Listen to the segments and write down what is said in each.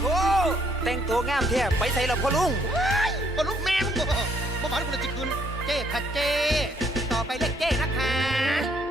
โธ่แต่งตัวงามแท้ไปใส่ละพ่อลุงก็ลูกแม่มึงบ่บ่ฝันกูจะคืนเจ้ค่ะเจ้ต่อไปเรียกเจ้นะคะกระ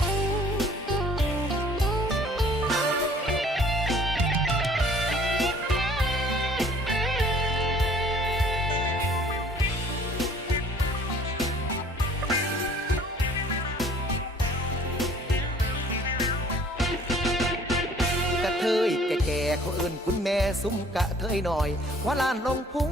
ซุ้มกะเทยหน่อย ว่าลานลงพุง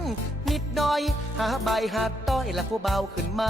นิดหน่อย หาใบหาต้อยและผู้เบาขึ้นไหม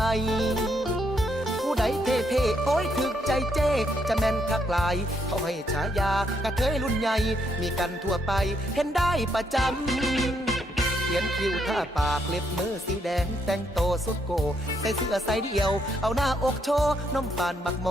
ผู้ใดเท่ๆโอ้ยถึกใจเจ้จะแม่นคักหลาย เขาให้ฉายากะเทยรุ่นใหญ่ มีกันทั่วไปเห็นได้ประจำเขียนคิ้วท่าปากเล็บมือสีแดง แต่งโตสุดโก ใส่เสื้อใส่เดียว เอาหน้าอกโชว์น้ำปานบักโม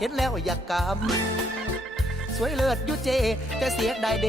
เห็นแล้วอยากกำ สวยเลิศอยุเจ แต่เสียดายเด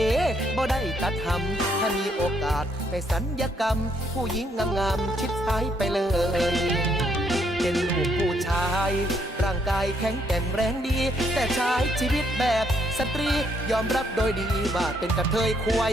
บ่ได้ตัดทำถ้ามีโอกาสไปสัญญกรรม ผู้หญิงงามๆชิดซ้ายไปเลย เป็นลูกผู้ชาย ร่างกายแข็งแกร่งแรงดี แต่ใช้ชีวิตแบบสตรียอมรับโดยดีว่าเป็นกระเทยควาย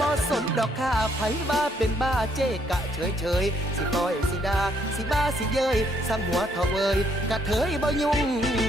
บ่สนดอกค่าไผว่าเป็นบ้าเจ๊กะเฉยเฉยๆสิปล่อยสิดา สิบ้าสิเย้ยซ้ำหัวเท่าเอยกระเทยบ่ยุ่ง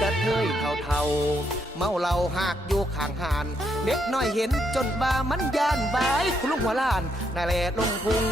กระเทยเท่าๆ เมาเหล้าหากอยู่ข้างหานเด็กน้อยเห็นจนบ้ามันย่านบายคุณลุงหัวล้านนาแลลงพุง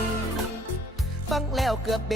ฟังแล้วเกือบเบ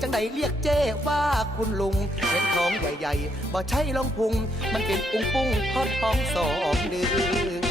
จังใดเรียกเจ้ว่าคุณลุงเห็นท้องใหญ่ๆบ่ใช่ลงพุง มันเป็นปุงปุงทอดท้องสองเดื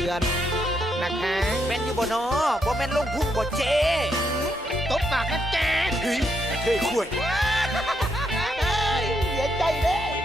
อนนะคะแม่นอยู่บ่นอบ่แม่นลงพุ่งบ่เจตบปากนะแจ๊เฮ้ยเคยคุยเสียใจเด้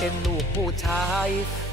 เป็นลูกผู้ชาย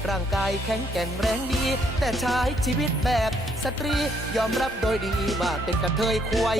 ร่างกายแข็งแกร่งแรงดี แต่ใช้ชีวิตแบบสตรียอมรับโดยดีว่าเป็นกระเทยควาย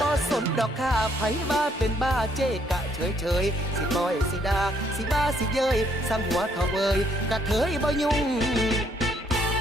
บ่สนดอกค่าไผว่าเป็นบ้าเจ๊กะเฉยเฉยๆสิปล่อยสิดา สิบ้าสิเย้ยซ้ำหัวเท่าเอยกระเทยบ่ยุ่ง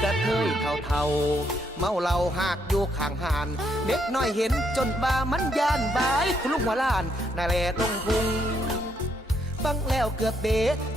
กระเทยเท่าๆเมาเหล้าหากอยู่ข้างหาน เด็กน้อยเห็นจนบ้ามันย่านบายคุณลุงหัวล้านนาแลลงพุง ฟังแล้วเกือบเบ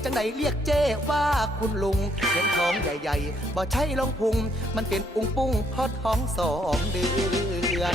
จังไหนเรียกเจ้ว่าคุณลุงเห็นท้องใหญ่ๆบ่ใช่ลงพุง มันเป็นปุงปุงพอท้องสองเดือน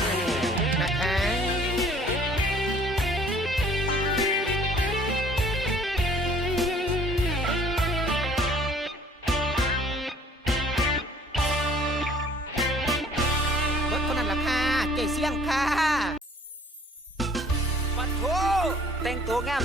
นะคะ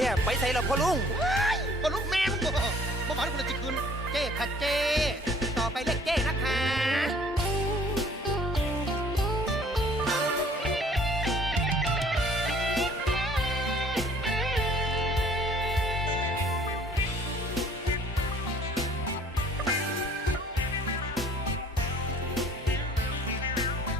ท้ไปใส่ละพ่อลุง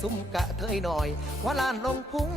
ซุ้มกะเทยหน่อย ว่าลานลงพุง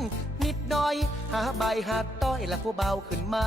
นิดหน่อย หาใบหาต้อยและผู้เบาขึ้นไหม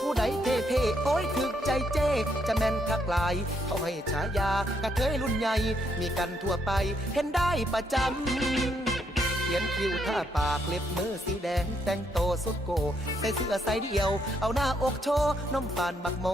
ผู้ใดเท่ๆโอ้ยถึกใจเจ้จะแม่นคักหลาย เขาให้ฉายากะเทยรุ่นใหญ่ มีกันทั่วไป เห็นได้ประจำเขียนคิ้วท่าปากเล็บมือสีแดง แต่งโตสุดโก ใส่เสื้อใส่เดียว เอาหน้าอกโชว์น้ำปานบักโม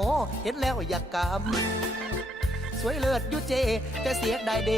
เห็นแล้วอยากกำ สวยเลิศอยุเจ แต่เสียดายเด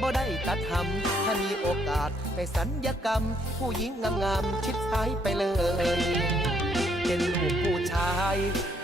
บ่ได้ตัดทำถ้ามีโอกาสไปสัญญกรรม ผู้หญิงงามๆชิดซ้ายไปเลย เป็นลูกผู้ชาย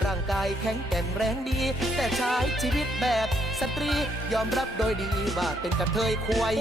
ร่างกายแข็งแกร่งแรงดี แต่ใช้ชีวิตแบบสตรียอมรับโดยดีว่าเป็นกระเทยควาย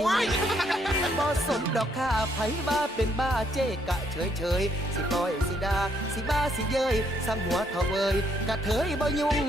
บ่สนดอกค่าไผว่าเป็นบ้าเจ๊กะเฉยเฉยๆสิปล่อยสิดา สิบ้าสิเย้ยซ้ำหัวเท่าเอยกระเทยบ่ยุ่ง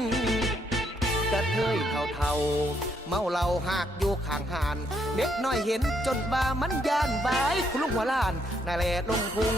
กระเทยเท่าๆ เมาเหล้าหากอยู่ข้างหาน เด็กน้อยเห็นจนบ้ามันย่านบายคุณลุงหัวล้านนาแลลงพุง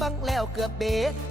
ฟังแล้วเกือบเบ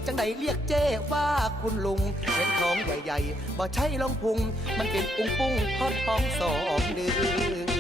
จังใดเรียกเจ้ว่าคุณลุงเห็นท้องใหญ่ๆบ่ใช่ลงพุง มันเป็นปุงปุงทอดท้องสองเดื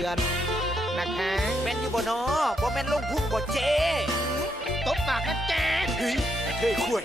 อนนะคะแม่นอยู่บ่นอบ่แม่นลงพุ่งบ่เจตบปากนะแจ๊เฮ้ยเคยคุย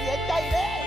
เสียใจเด้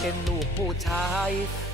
เป็นลูกผู้ชาย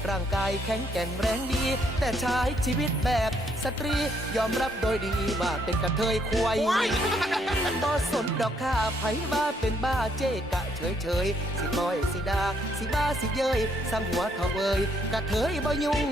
ร่างกายแข็งแกร่งแรงดี แต่ใช้ชีวิตแบบสตรี ยอมรับโดยดีว่าเป็นกระเทยควายบ่สนดอกค่าไผว่าเป็นบ้าเจ๊กะเฉยเฉยๆสิปล่อยสิดา สิบ้าสิเย้ยสั่งหัวเถาเอ่ยกระเทยบ่ยุ่ง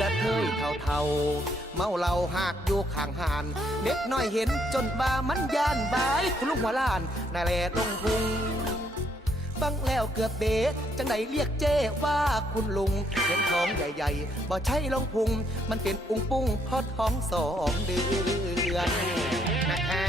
กระเทยเท่าๆเมาเหล้าหากอยู่ข้างหานเด็กน้อยเห็นจนบามันย่านบายคุณลุงหัวล้านน่าแลตรงพุง ฟังแล้วเกือบเบะจังไหนเรียกเจ้ว่าคุณลุงเห็นท้องใหญ่ๆบ่ใช่ลองพุง มันเป็นปุงปุ้งพอท้องสองเดือนนะคะ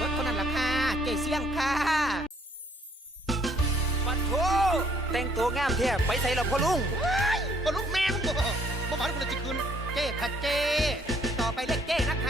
รถคนนั้นราคาเจ๊เสี่ยงค่ะ แต่งตัวงามแท้ไปใส่ละพ่อลุงก็ลูกแม่มึงบ่บ่หมานคนละจิคืนเจ๊ค่ะเจ๊ต่อไปเรียกเจ๊นะคะ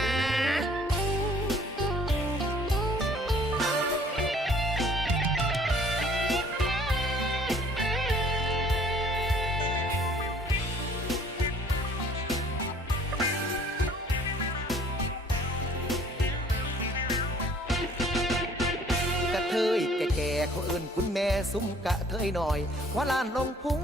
เขาเอิ้นคุณแม่ซุ้มกะเทยหน่อย ว่าลานลงพุง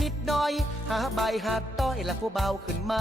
นิดหน่อย หาใบหาดต้อยและผู้เบาขึ้นไหม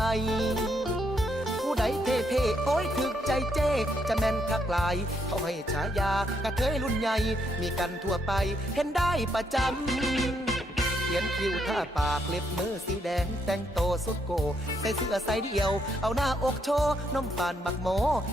ผู้ใดเท่ๆโอ้ยถึกใจเจ๊จะแม่นคักหลาย เขาให้ฉายากระเทยรุ่นใหญ่ มีกันทั่วไปเห็นได้ประจำเขียนคิ้วท่าปากเล็บมือสีแดง แต่งโตสุดโก ใส่เสื้อใส่เดียว เอาหน้าอกโชว์น้ำปานบักโม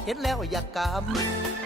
เห็นแล้วอยากกำ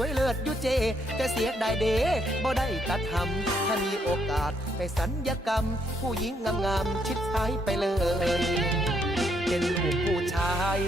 สวยเลิศอยุเจ แต่เสียดายเดบ่ได้ตัดทำถ้ามีโอกาสไปสัญญกรรม ผู้หญิงงามๆชิดซ้ายไปเลยเป็นลูกผู้ชาย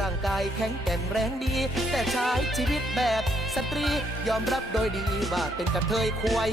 ร่างกายแข็งแกร่งแรงดี แต่ใช้ชีวิตแบบสตรียอมรับโดยดีว่าเป็นกระเทยควาย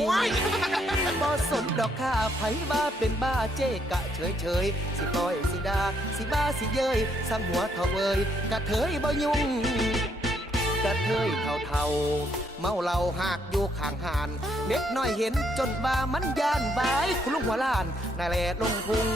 บ่สนดอกค่าไผว่าเป็นบ้าเจ๊กะเฉยเฉยๆสิปล่อยสิดา สิบ้าสิเย้ยสั่งหัวเถาเอ่ยกระเทยบ่ยุ่ง กระเทยเท่าๆ เมาเหล้าหากอยู่ข้างหาน เด็กน้อยเห็นจนบามันย่านบายคุณลุงหัวล้านน่าแลลงพุง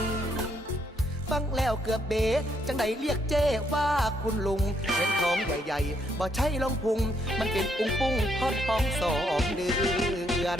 ฟังแล้วเกือบเบะจังไหนเรียกเจ้ว่าคุณลุงเห็นท้องใหญ่ๆบ่ใช่ลงพุง มันเป็นปุงปุ้งทอดท้องสองเดือน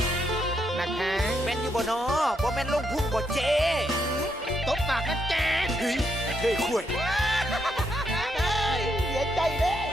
นะคะแม่นอยู่บ่นอบ่แม่นลงพุ่งบ่เจตบปากนะเจ๊เฮ้ยเฮ้ยคุยเสียใจเด้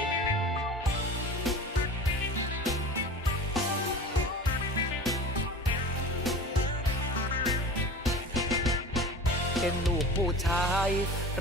ผู้ชาย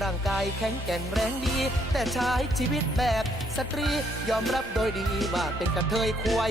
ร่างกายแข็งแกร่งแรงดี แต่ใช้ชีวิตแบบสตรียอมรับโดยดีว่าเป็นกระเทยควาย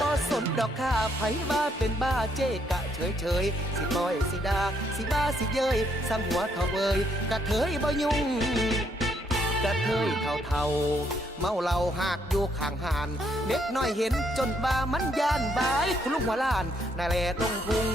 บ่สนดอกค่าไผว่าเป็นบ้าเจ๊กะเฉยเฉยๆสิปล่อยสิดา สิบ้าสิเย้ยสั่งหัวเถาเอ่ยกระเทยบ่ยุ่งกระเทยเท่าๆเมาเหล้าหากอยู่ข้างหานเด็กน้อยเห็นจนบามันย่านบายคุณลุงหัวล้านน่าแลตรงพุง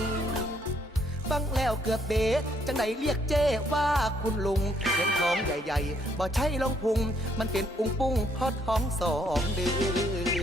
ฟังแล้วเกือบเบะจังไหนเรียกเจ้ว่าคุณลุงเห็นท้องใหญ่ๆบ่ใช่ลองพุง มันเป็นอุ้งปุ้งพอท้องสองเดื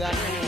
อน